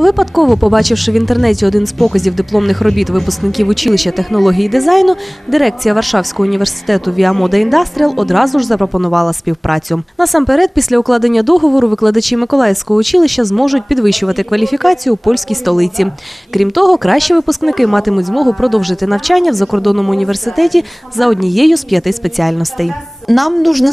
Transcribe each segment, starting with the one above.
Випадково побачивши в інтернеті один з показів дипломних робіт випускників училища технології дизайну, дирекція Варшавського університету Віамода Індастріал одразу ж запропонувала співпрацю. Насамперед, після укладення договору, викладачі Миколаївського училища зможуть підвищувати кваліфікацію у польській столиці. Крім того, кращі випускники матимуть змогу продовжити навчання в закордонному університеті за однією з п'яти спеціальностей. Нам нужно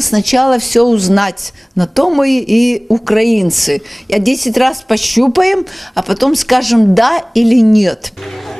сначала все узнать, на то мы и украинцы. Я 10 раз пощупаем, а потом скажем да или нет.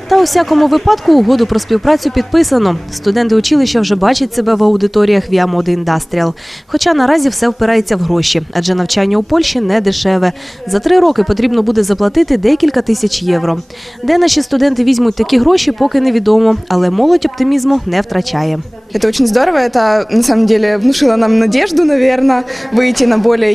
Та у всякому випадку угоду про співпрацю підписано. Студенти училища вже бачать себе в аудиторіях Віамоди Індастріал. Хоча наразі все впирається в гроші, адже навчання у Польщі не дешеве. За три роки потрібно буде заплатити декілька тисяч євро. Де наші студенти візьмуть такі гроші, поки невідомо, але молодь оптимізму не втрачає. Это очень здорово, это на самом деле внушило нам надежду, наверное, выйти на более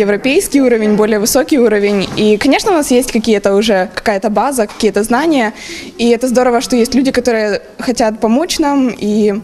европейский уровень, более высокий уровень. И, конечно, у нас есть какие-то уже какая-то база, какие-то знания, и это здорово, что есть люди, которые хотят помочь нам и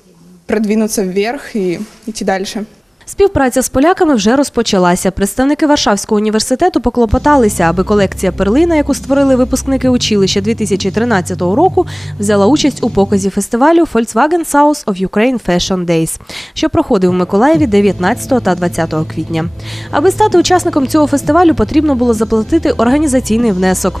продвинуться вверх и идти дальше. Співпраця з поляками вже розпочалася. Представники Варшавського університету поклопоталися, аби колекція перлина, яку створили випускники училища 2013 року, взяла участь у показі фестивалю Volkswagen South of Ukraine Fashion Days, що проходив у Миколаєві 19 та 20 квітня. Аби стати учасником цього фестивалю, потрібно було заплатити організаційний внесок.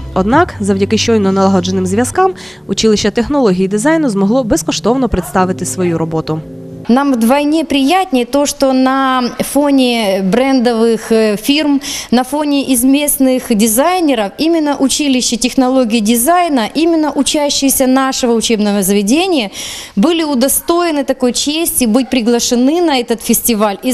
Однак, завдяки щойно налагодженим зв'язкам, училище технології і дизайну змогло безкоштовно представити свою роботу. Нам вдвойне приятнее то, что на фоне брендовых э, фирм, на фоне известных дизайнеров, именно училище технологии дизайна, именно учащиеся нашего учебного заведения были удостоены такой чести быть приглашены на этот фестиваль и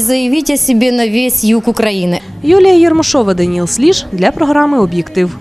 заявить о себе на весь юг Украины. Юлія Єрмошова, Даніл Сліж для програми Об'єктив.